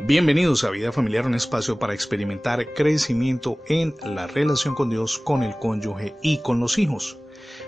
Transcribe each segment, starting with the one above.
Bienvenidos a Vida Familiar, un espacio para experimentar crecimiento en la relación con Dios, con el cónyuge y con los hijos.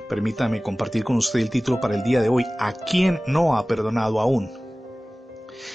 Permítame compartir con usted el título para el día de hoy, ¿A quién no ha perdonado aún?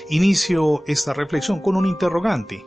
Inicio esta reflexión con un interrogante.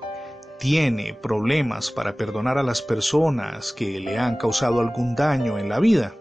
¿Tiene problemas para perdonar a las personas que le han causado algún daño en la vida?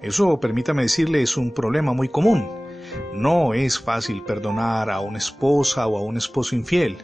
Eso, permítame decirle, es un problema muy común. No es fácil perdonar a una esposa o a un esposo infiel.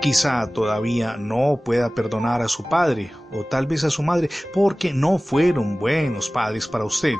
Quizá todavía no pueda perdonar a su padre o tal vez a su madre porque no fueron buenos padres para usted.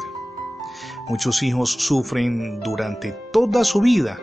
Muchos hijos sufren durante toda su vida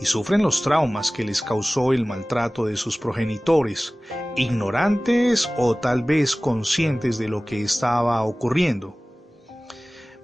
y sufren los traumas que les causó el maltrato de sus progenitores, ignorantes o tal vez conscientes de lo que estaba ocurriendo.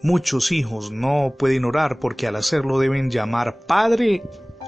Muchos hijos no pueden orar porque al hacerlo deben llamar Padre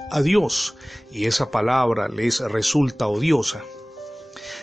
a Dios y esa palabra les resulta odiosa.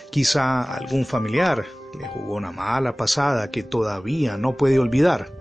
Quizá algún familiar le jugó una mala pasada que todavía no puede olvidar.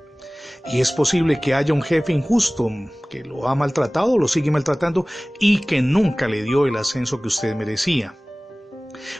Y es posible que haya un jefe injusto que lo ha maltratado, lo sigue maltratando y que nunca le dio el ascenso que usted merecía.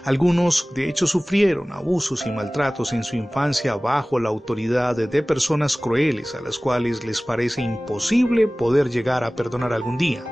Algunos, de hecho, sufrieron abusos y maltratos en su infancia bajo la autoridad de personas crueles a las cuales les parece imposible poder llegar a perdonar algún día.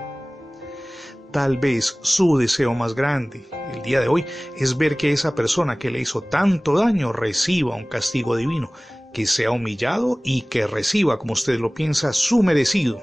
Tal vez su deseo más grande el día de hoy es ver que esa persona que le hizo tanto daño reciba un castigo divino, que sea humillado y que reciba, como usted lo piensa, su merecido.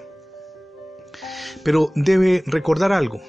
Pero debe recordar algo,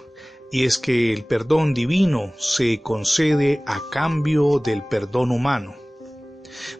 y es que el perdón divino se concede a cambio del perdón humano.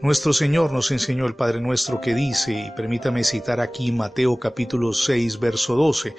Nuestro Señor nos enseñó el Padre Nuestro que dice, y permítame citar aquí Mateo capítulo 6, verso 12,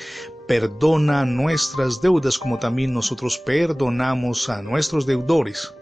perdona nuestras deudas como también nosotros perdonamos a nuestros deudores.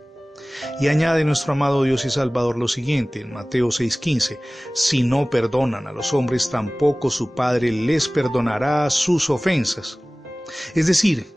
Y añade nuestro amado Dios y Salvador lo siguiente en Mateo 6:15, si no perdonan a los hombres tampoco su Padre les perdonará sus ofensas. Es decir,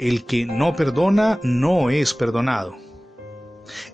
el que no perdona no es perdonado.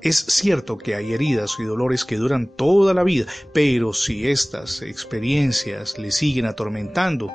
Es cierto que hay heridas y dolores que duran toda la vida, pero si estas experiencias le siguen atormentando,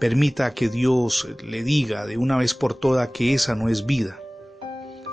permita que Dios le diga de una vez por todas que esa no es vida.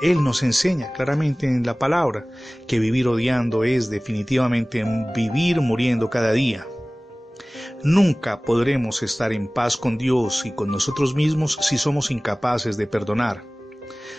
Él nos enseña claramente en la palabra que vivir odiando es definitivamente vivir muriendo cada día. Nunca podremos estar en paz con Dios y con nosotros mismos si somos incapaces de perdonar.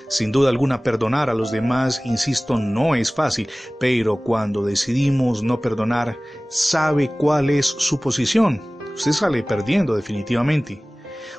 Sin duda alguna, perdonar a los demás, insisto, no es fácil, pero cuando decidimos no perdonar, sabe cuál es su posición. Usted sale perdiendo definitivamente.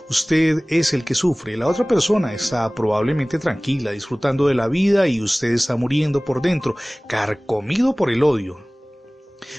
Usted es el que sufre, la otra persona está probablemente tranquila, disfrutando de la vida y usted está muriendo por dentro, carcomido por el odio.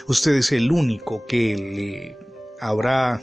Usted es el único que le habrá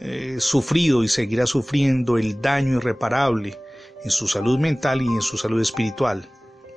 eh, sufrido y seguirá sufriendo el daño irreparable en su salud mental y en su salud espiritual.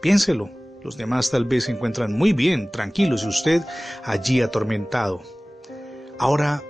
Piénselo, los demás tal vez se encuentran muy bien, tranquilos y usted allí atormentado. Ahora,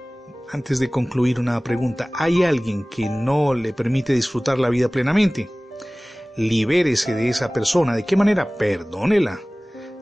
antes de concluir una pregunta, ¿hay alguien que no le permite disfrutar la vida plenamente? Libérese de esa persona. ¿De qué manera? Perdónela.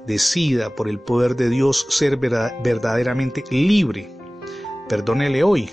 Decida por el poder de Dios ser verdaderamente libre Perdónele hoy.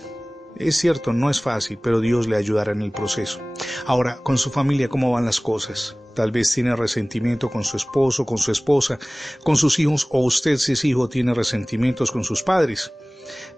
Es cierto, no es fácil, pero Dios le ayudará en el proceso. Ahora, con su familia, ¿cómo van las cosas? Tal vez tiene resentimiento con su esposo, con su esposa, con sus hijos, o usted, si es hijo, tiene resentimientos con sus padres.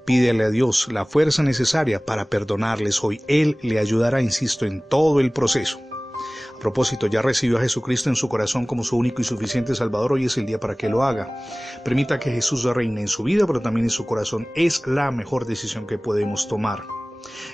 Pídele a Dios la fuerza necesaria para perdonarles hoy. Él le ayudará, insisto, en todo el proceso propósito, ya recibió a Jesucristo en su corazón como su único y suficiente Salvador, hoy es el día para que lo haga. Permita que Jesús reine en su vida, pero también en su corazón. Es la mejor decisión que podemos tomar.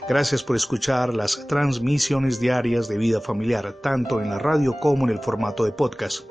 Gracias por escuchar las transmisiones diarias de vida familiar, tanto en la radio como en el formato de podcast.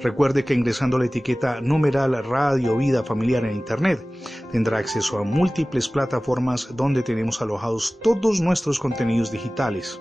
Recuerde que ingresando la etiqueta numeral Radio Vida Familiar en Internet tendrá acceso a múltiples plataformas donde tenemos alojados todos nuestros contenidos digitales.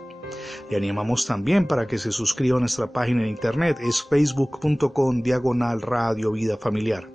Le animamos también para que se suscriba a nuestra página de internet, es facebook.com diagonal radio vida familiar.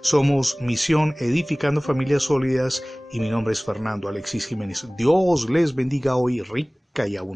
Somos Misión Edificando Familias Sólidas y mi nombre es Fernando Alexis Jiménez. Dios les bendiga hoy rica y abundante.